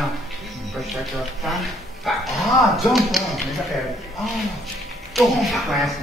Não. Pode estar aquela. Pá, pá. Ah, John Tom, a perna. Ah, Tom, você conhece?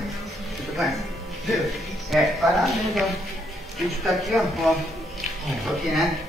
Tu conhece? Viu? É, parado, né, ó. Isso tá aqui, ó. Ó, hum. aqui, né?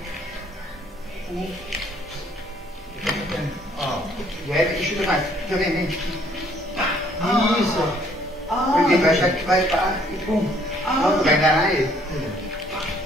Um. Ó. Ah. E aí, chuta mais. Deixa eu ver, vem. Ah. Isso. Ah. Porque vai achar que vai pá e pum. Ah. Ó, vai enganar ele.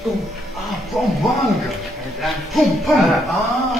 Pum. Ah, pum, vanga. Vai entrar? Pum, pum. Ah. ah.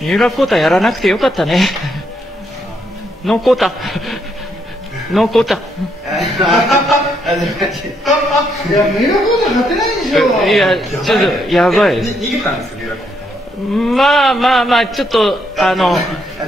三浦コータやらなくてよかったね。ノーコータ。ノーコータ。いや、メガコータ勝てないでしょ。いや、ちょっと、やばい。逃げたんですよ、メガコーまあまあまあ、ちょっと、あの?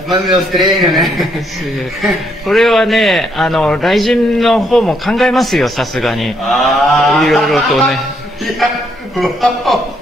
これはね、あの、雷神の方も考えますよ、さすがに。いろいろとね。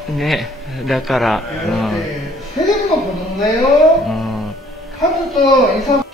ね、だから、テレビの子供だよう。ん。うんカズとイサ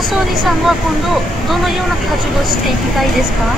マソリさんは今度どのような活動をしていきたいですか？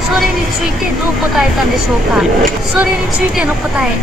それについてどう答えたんでしょうか？それについての答え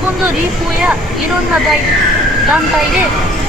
今度リーフやいろんな団体で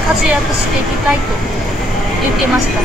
活躍していきたいと言ってました。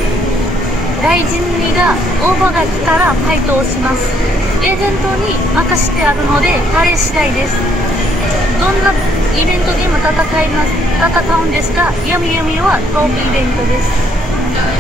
大臣にが応募が来たらファイトをします。エージェントに任せてあるので彼次第です。どんなイベントでも戦います。戦うんですがヤミヤミはトークイベントです。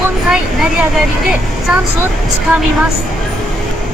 今回成り上がりでチャンスをつかみます。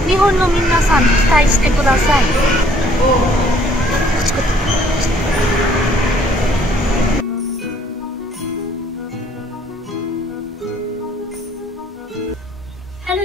日本の皆さん期待してください。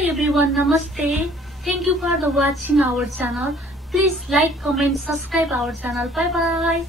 Everyone, namaste. Thank you for the watching our channel. Please like, comment, subscribe our channel. Bye bye.